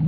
Hey,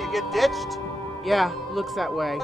you get ditched? Yeah, looks that way.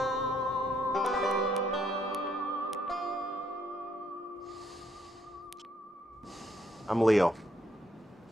I'm Leo.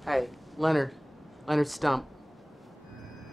Hey, Leonard. Leonard Stump.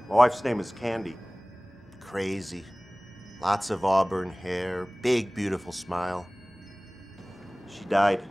My wife's name is Candy. Crazy. Lots of auburn hair, big, beautiful smile. She died.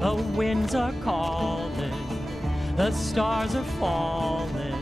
The winds are calling, the stars are falling.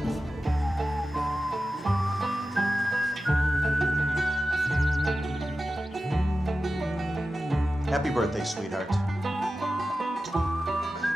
Happy birthday, sweetheart.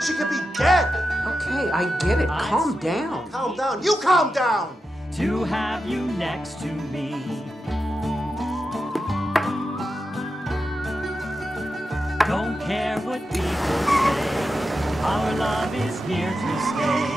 She could be dead! Okay, I get it. Calm down. Calm down. You calm down! To have you next to me. Don't care what people say, our love is here to stay.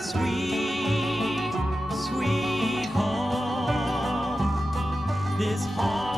Sweet, sweet home. This heart.